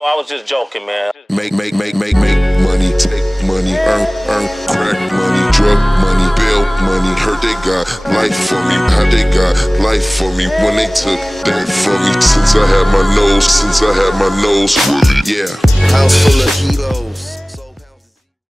I was just joking, man. Make, make, make, make, make money, take money, earn, earn, crack money, drug money, bail money. Heard they got life for me, how they got life for me when they took that from me. Since I had my nose, since I had my nose yeah. House full of egos.